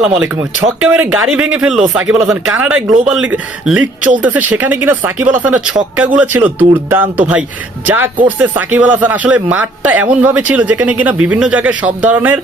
আসসালামু আলাইকুম। ছক্কা মেরে গাড়ি ভেঙে ফেলল সাকিব আল হাসান। কানাডায় গ্লোবাল লিগ লিগ চলতেছে। সেখানে কিনা সাকিব আল হাসানের ছক্কাগুলো ছিল দুর্দান্ত ভাই। যা করছে সাকিব আল হাসান, আসলে মাঠটা এমনভাবে ছিল যেখানে কিনা বিভিন্ন জায়গায় সব ধরনের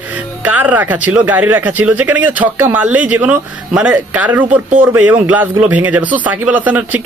কার রাখা ছিল, গাড়ি রাখা ছিল, যেখানে কিনা ছক্কা মারলেই যে কোনো মানে কারের উপর পড়বে এবং গ্লাসগুলো ভেঙে যাবে। সো সাকিব আল হাসানের ঠিক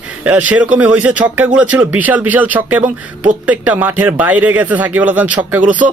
সেরকমই হয়েছে। ছক্কাগুলো ছিল বিশাল বিশাল ছক্কা এবং প্রত্যেকটা মাঠের বাইরে গেছে সাকিব আল হাসান ছক্কাগুলো। সো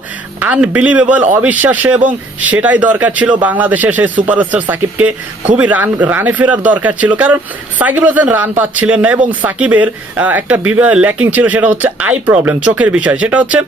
আনবিলিভেবল অবিশ্বাস্য এবং সেটাই দরকার ছিল বাংলাদেশের সেই সুপারস্টার সাকিবকে খুবই রান, রানে ফেরার দরকার ছিল। কারণ সাকিব হাসান রান পাচ্ছিলেন না এবং সাকিবের একটা ল্যাকিং ছিল, সেটা হচ্ছে আই প্রবলেম চোখের বিষয়। সেটা হচ্ছে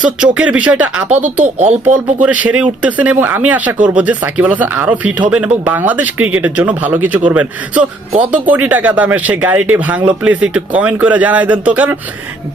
সো চোখের বিষয়টা আপাতত অল্প অল্প করে সেরে উঠতেছেন এবং আমি আশা করব যে সাকিব আল হাসান আরও ফিট হবেন এবং বাংলাদেশ ক্রিকেটের জন্য ভালো কিছু করবেন। সো কত কোটি টাকা দামের সে গাড়িটি ভাঙলো? প্লিজ একটু কমেন্ট করে জানাই দেন তো। কারণ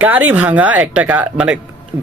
গাড়ি ভাঙা একটা মানে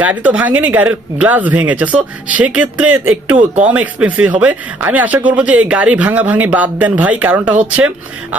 গাড়ি তো ভাঙেনি, গাড়ির গ্লাস ভেঙেছে। সো সেক্ষেত্রে একটু কম এক্সপেন্সিভ হবে। আমি আশা করব যে এই গাড়ি ভাঙা ভাঙি বাদ দেন ভাই, কারণটা হচ্ছে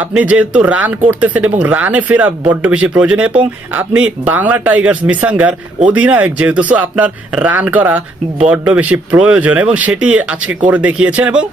আপনি যেহেতু রান করতেছেন এবং রানে ফেরা বড্ড বেশি প্রয়োজন এবং আপনি বাংলা টাইগার্স মিসাঙ্গার অধিনায়ক যেহেতু সো আপনার রান করা বড্ড বেশি প্রয়োজন এবং সেটি আজকে করে দেখিয়েছেন এবং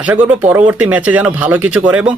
আশা করব পরবর্তী ম্যাচে যেন ভালো কিছু করে এবং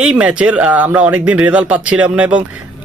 এই ম্যাচের আমরা অনেকদিন রেজাল্ট পাচ্ছিলাম না এবং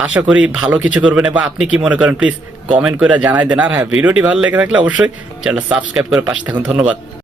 আশা করি ভালো কিছু করবেন এবং আপনি কি মনে করেন প্লিজ কমেন্ট করে জানাই দেন। আর হ্যাঁ ভিডিওটি ভালো লেগে থাকলে অবশ্যই চ্যানেল সাবস্ক্রাইব করে পাশে থাকুন। ধন্যবাদ।